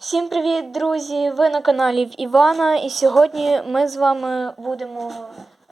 Всім привіт, друзі! Ви на каналі Івана, і сьогодні ми з вами будемо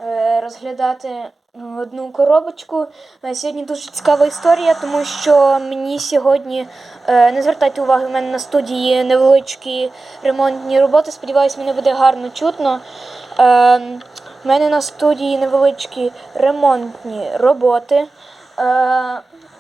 е, розглядати ну, одну коробочку. Е, Сьогодні дуже цікава історія, тому що мені сьогодні е, не звертайте уваги, в мене на студії невеличкі ремонтні роботи. Сподіваюсь, мене буде гарно чутно. Е, в мене на студії невеличкі ремонтні роботи.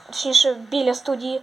Точніше біля студії.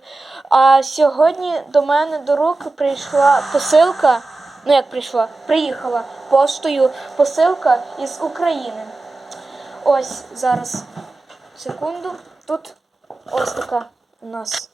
А сьогодні до мене до рук прийшла посилка. Ну як прийшла? Приїхала поштою посилка із України. Ось зараз. Секунду. Тут ось така у нас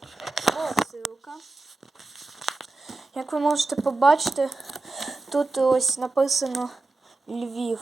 посилка. Як ви можете побачити, тут ось написано Львів.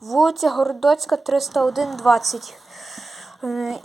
Вулиця Городоцька 301-20. Е,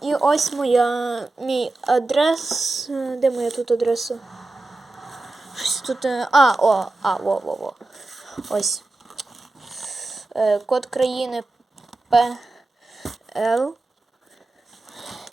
І ось моя мій адрес. Де моя тут адреса? Щось тут. е, А, о, а, во, во, во. Ось. Е, Код країни ПЛ.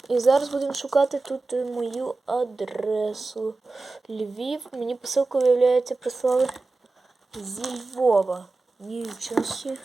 І зараз будемо шукати тут мою адресу. Львів. Мені посилку, виявляється, прислали зі Львова. Нічого.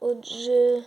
Отже.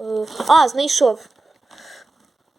Е, А, знайшов.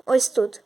Ось тут.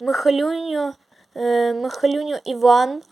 Михалюньо, е, Михалюньо Іван.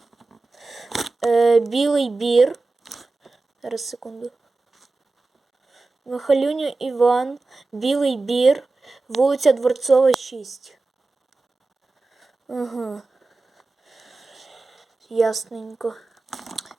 Е, Білий бір. Зараз секунду. Михалюньо Іван. Білий бір. Вулиця Дворцова, 6. Ага. Ясненько.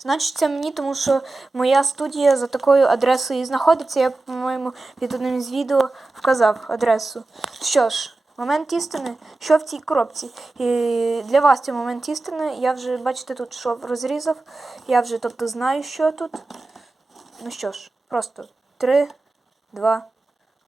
Значить, це мені, тому що моя студія за такою адресою і знаходиться. Я, по-моєму, під одним з відео вказав адресу. Що ж, момент істини, що в цій коробці. І для вас це момент істини. Я вже, бачите, тут що розрізав. Я вже тобто знаю, що тут. Ну що ж, просто 3, 2,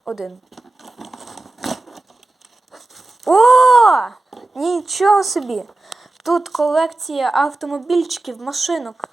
1. О! Нічого собі! Тут колекція автомобільчиків, машинок.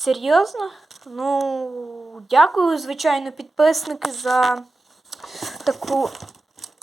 Серйозно? Ну, дякую, звичайно, підписники за таку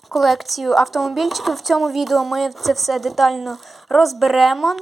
колекцію автомобільчиків. В цьому відео ми це все детально розберемо.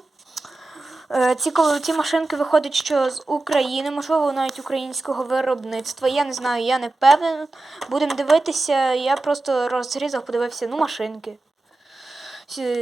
Е, Ці, ці машинки виходять, що з України, можливо, навіть українського виробництва. Я не знаю, я не впевнена. Будемо дивитися. Я просто розрізав, подивився, ну, машинки.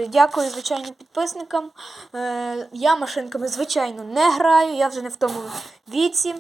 Дякую, звичайно, підписникам. Е, я машинками, звичайно, не граю, я вже не в тому віці.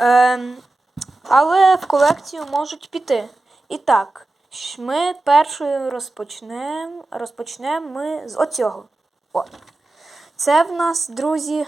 Е, але в колекцію можуть піти. І так, ми першою розпочнемо розпочнемо ми з оцього. О. Це в нас, друзі,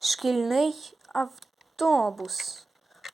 шкільний автобус.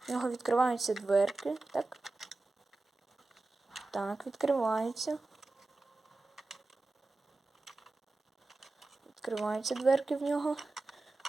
У нього відкриваються дверки. Так. Так, відкриваються. Відкриваються дверки в нього.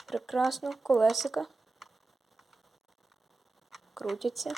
Прекрасно. Колесика. Крутяться.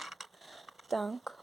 Так.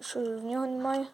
Що в нього немає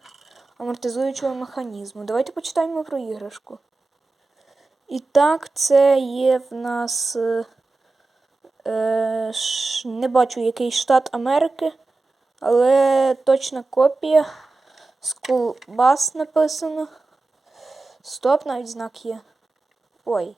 амортизуючого механізму. Давайте почитаємо про іграшку. І так, це є в нас. е, Е, ш, не бачу який штат Америки, але точна копія. School Bus написано. Стоп, навіть знак є. Ой.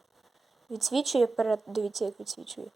Відсвічує перед. Дивіться, як відсвічує.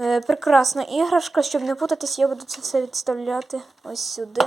Е, прекрасна іграшка, щоб не путатись, я буду це все відставляти ось сюди.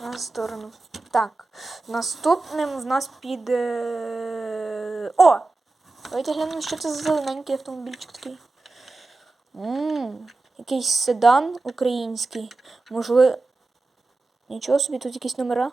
На сторону. Так. Наступним в нас піде. О! Давайте глянемо, що це за зелененький автомобільчик такий. Ммм, якийсь седан український. Можливо. Нічого собі, тут якісь номера.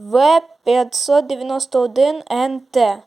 В591НТ.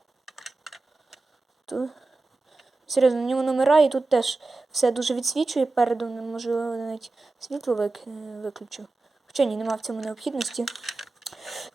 Серйозно, на ньому номера і тут теж все дуже відсвічує переду, можливо, навіть світло вик- виключу. Хоча ні, нема в цьому необхідності.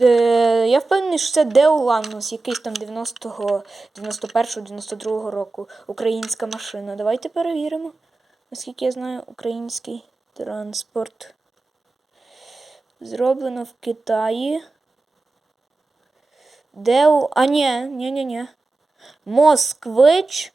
Е, я впевнений, що це Деоланус, якийсь там 90-го, 91-го, 92-го року. Українська машина. Давайте перевіримо. Наскільки я знаю, український транспорт. Зроблено в Китаї. Деу. А, ні, ні, ні, ні. Москвич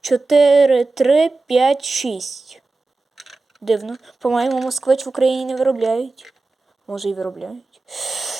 4356. Дивно. По-моєму, москвич в Україні не виробляють. може і виробляють.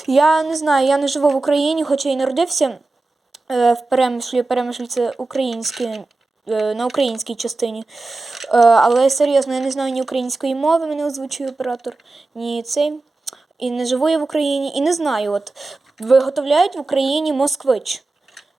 Я не знаю, я не живу в Україні, хоча і народився е, в Перемишлі. Перемишль це українське, на українській частині. Е, але серйозно, я не знаю ні української мови, мене озвучує оператор, ні цей. І не живу я в Україні, і не знаю. От виготовляють в Україні москвич.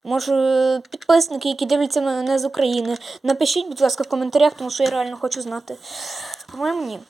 Може, підписники, які дивляться мене з України, напишіть, будь ласка, в коментарях, тому що я реально хочу знати. По-моєму, ні.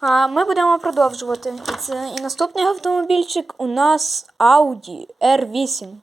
А ми будемо продовжувати. І це і наступний автомобільчик у нас Audi R8.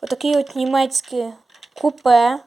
Отакий от німецький купе.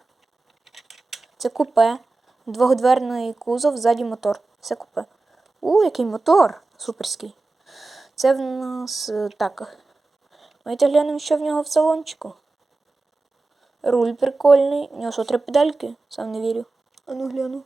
Це купе. Двохдверний кузов, ззаді мотор. Все купе. У, який мотор! Суперський. Це в нас е, так. Давайте глянемо, що в нього в салончику. Руль прикольний. У нього що, три педальки? Сам не вірю. А ну гляну.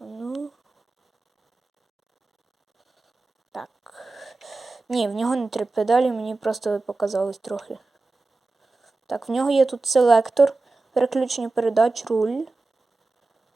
А ну. Так. Ні, в нього не три педалі, мені просто показалось трохи. Так, в нього є тут селектор, переключення передач, руль,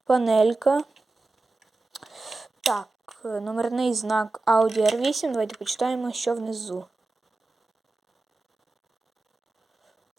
панелька. Так, номерний знак Audi R8. Давайте почитаємо, що внизу.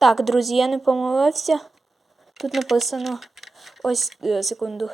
Так, друзі, я не помилився. Тут написано ось е, секунду.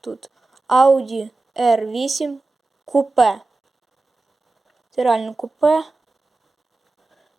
Тут Audi R8 купе. Це реально купе.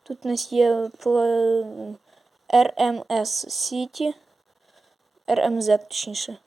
Тут у нас є пла- RMS City. RMZ, точніше.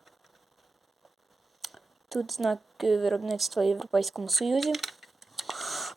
Тут знак е, виробництва в Європейському Союзі.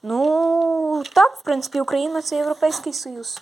Ну, так, в принципі, Україна це Європейський Союз.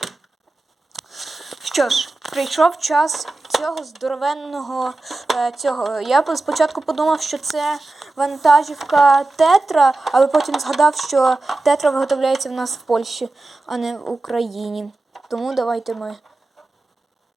Що ж, прийшов час цього здоровенного е, цього. Я спочатку подумав, що це вантажівка Тетра, але потім згадав, що Тетра виготовляється в нас в Польщі, а не в Україні. Тому давайте ми.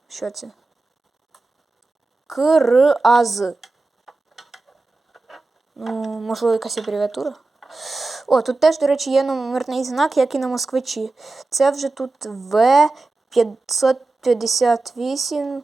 Що це? КРАЗ. Ну, можливо, якась абревіатура. О, тут теж, до речі, є номерний знак, як і на москвичі. Це вже тут В 558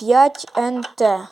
5НТ.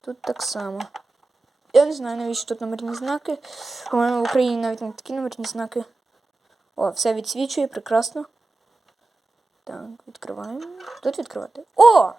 Тут так само. Я не знаю, навіщо тут номерні знаки. По-моєму, в Україні навіть не такі номерні знаки. О, все відсвічує, прекрасно. Так, відкриваємо. Тут відкривати. О!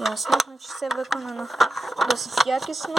Ясно, значить все виконано досить якісно.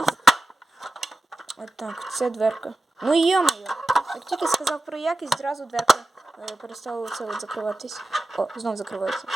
Отак, це дверка. Ну йо-моє. Як тільки сказав про якість, зразу дверка е, перестала оце от закриватись. О, знов закривається.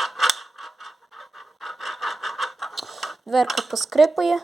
Дверка поскрипує.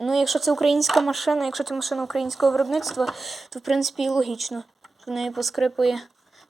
Ну, якщо це українська машина, якщо це машина українського виробництва, то в принципі і логічно, що в неї поскрипує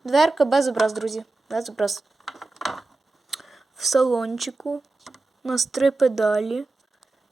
дверка без образ, друзі. Без образ. В салончику у нас три педалі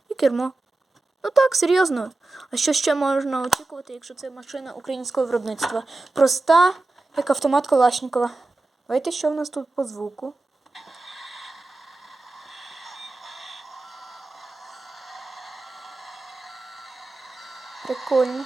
і кермо. Ну так, серйозно. А що ще можна очікувати, якщо це машина українського виробництва? Проста, як автомат Калашникова. Давайте, що в нас тут по звуку. Прикольно.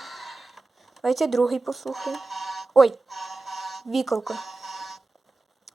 Давайте другий послухаємо. Ой, віколка.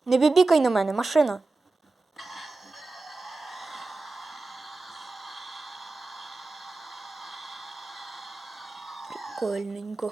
Не бібікай на мене, машина. Прикольненько.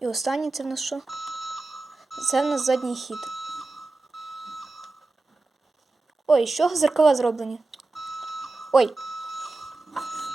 І останнє це в нас що? Це в нас задній хід. Ой, чого зеркала зроблені? Ой.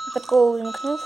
Випадково вимкнув.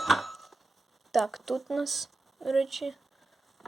Так, тут у нас, до речі,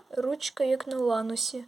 ручка як на ланусі.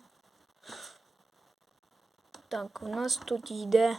Так, у нас тут йде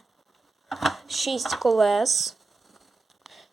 6 колес.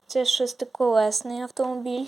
Це шестиколесний автомобіль.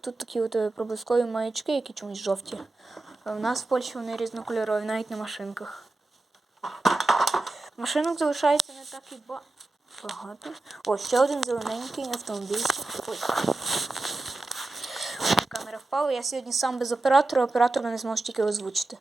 Тут такі от е, проблискові маячки, які чомусь жовті. У нас в Польщі вони різнокольорові, навіть на машинках. Машинок залишається не так і ба- багато. О, ще один зелененький автомобіль. Ой. Камера впала. Я сьогодні сам без оператора, оператор мене зможе тільки озвучити.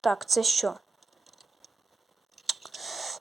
Так, це що?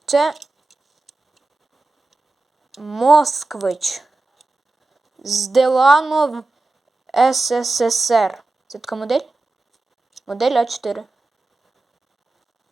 Це Москвич. З Деланов СССР. Це така модель? Модель А4.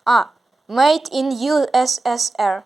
А. Made in USSR.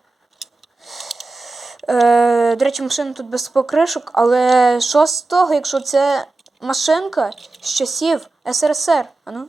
Е, до речі, машина тут без покришок, але що з того, якщо це машинка з часів СРСР? Ану.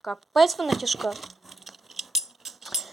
Капець вона тяжка.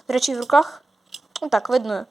До речі, в руках. Ну так, видно,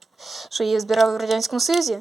що її збирали в Радянському Союзі.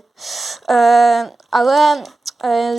Е, але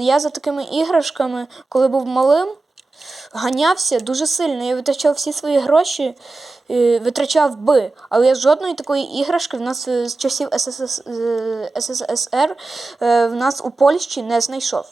я за такими іграшками, коли був малим, ганявся дуже сильно. Я витрачав всі свої гроші, е, витрачав би. Але я жодної такої іграшки в нас е, з часів ССС, е, СССР е, в нас у Польщі не знайшов.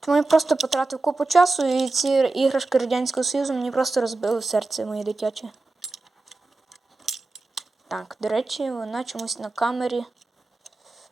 Тому я просто потратив купу часу, і ці іграшки Радянського Союзу мені просто розбили серце моє дитяче. Так, до речі, вона чомусь на камері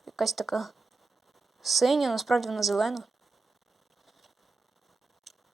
якась така синя, насправді вона зелена.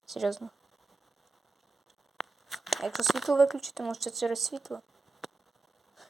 Серйозно. А якщо світло виключити, може це через світло?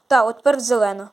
Так, от тепер зелена.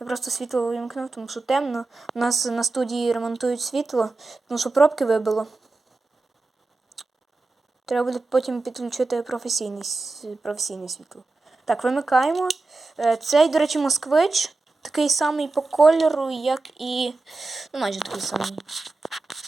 Я просто світло вимкнув, тому що темно. У нас на студії ремонтують світло, тому що пробки вибило. Треба буде потім підключити професійне, професійне світло. Так, вимикаємо. Е, Цей, до речі, москвич такий самий по кольору, як і. Ну, майже такий самий.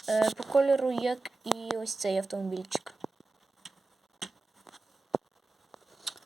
Е, По кольору, як і ось цей автомобільчик.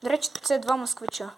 До речі, це два москвича.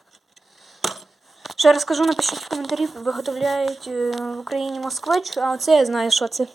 Ще раз кажу, напишіть в коментарі, виготовляють е, в Україні москвич, а оце я знаю, що це.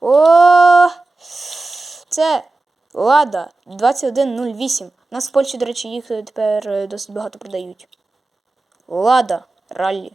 О! Це Лада 2108. У нас в Польщі, до речі, їх тепер е, досить багато продають. Лада раллі.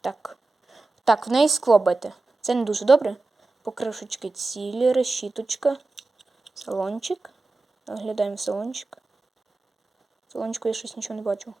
Так. Так, в неї скло бите. Це не дуже добре. Покришечки цілі, решіточка, салончик. Оглядаємо салончик. Салончику я щось нічого не бачу.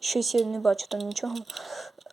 Щось я не бачу там нічого.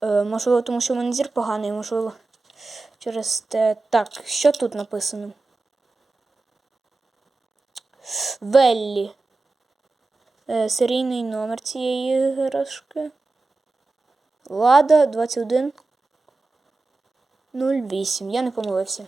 Е, можливо, тому що в мене зір поганий, можливо. Через те. Так, що тут написано? Веллі. Е, серійний номер цієї іграшки. Лада 2108. Я не помилився.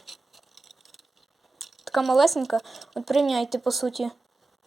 Така малесенька. От порівняйте, по суті.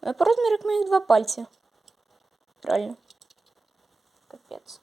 Е, По розміру моїх два пальці. Реально. Капець.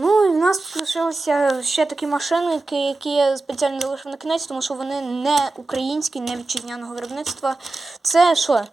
Ну, і в нас тут лишилися ще такі машинки, які я спеціально залишив на кінець, тому що вони не українські, не вітчизняного виробництва. Це що?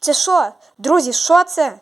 Це що? Друзі, що це?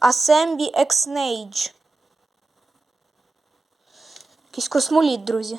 Assembly X-Nage. Якийсь космоліт, друзі.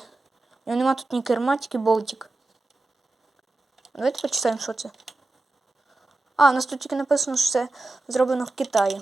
У нього нема тут ні керма, тільки болтик. Давайте почитаємо, що це. А, у нас тут тільки написано, що це зроблено в Китаї.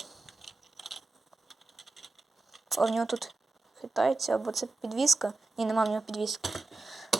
А в нього тут хитається, або це підвіска. Ні, нема в нього підвіски.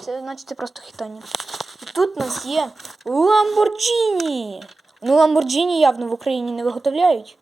Це значить просто хитання. І тут у нас є Lamborghini. Ну, Lamborghini явно в Україні не виготовляють.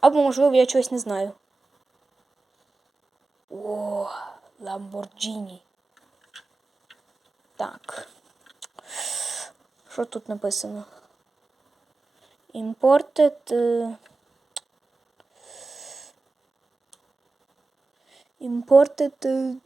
Або, можливо, я чогось не знаю. О, Lamborghini. Так. Що тут написано? Imported. е, Imported е,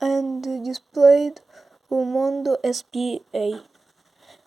and displayed у Mondo SPA.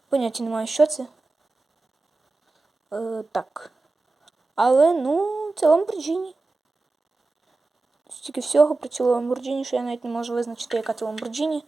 Поняття немає, що це. Е, так. Але, ну, це Lamborghini. Стільки всього про цю Lamborghini, що я навіть не можу визначити, яка це Lamborghini.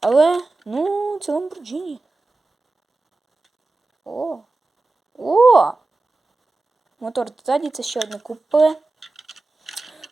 Але, ну, це Lamborghini. О! О! Мотор ззаді це ще одне купе.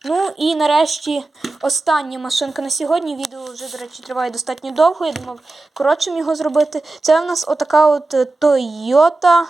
Ну і нарешті остання машинка на сьогодні. Відео вже, до речі, триває достатньо довго. Я думав, коротшим його зробити. Це в нас отака от е, Toyota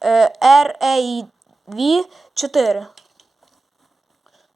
RAV 4.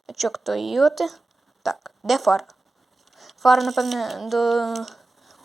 Очок Toyota. Так, де фара? Фара, напевне, до...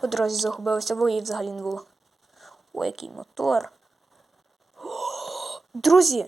по дорозі загубилася, бо її взагалі не було. Ой, який мотор. Друзі,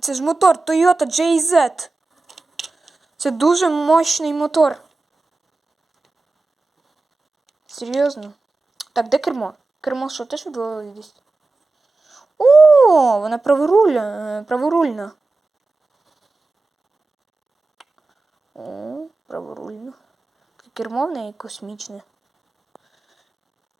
це ж мотор Toyota JZ. Це дуже мощний мотор. Серйозно? Так, де кермо? Кермо що, теж відвалилось? О, вона праворульна. е, праворульна. О, праворульна. Кермо в неї космічне.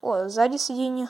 О, ззаді сидіння.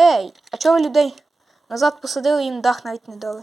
Ей, а чого людей назад посадили, їм дах навіть не дали.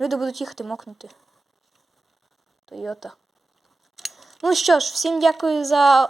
Люди будуть їхати мокнути. Тойота. Ну що ж, всім дякую за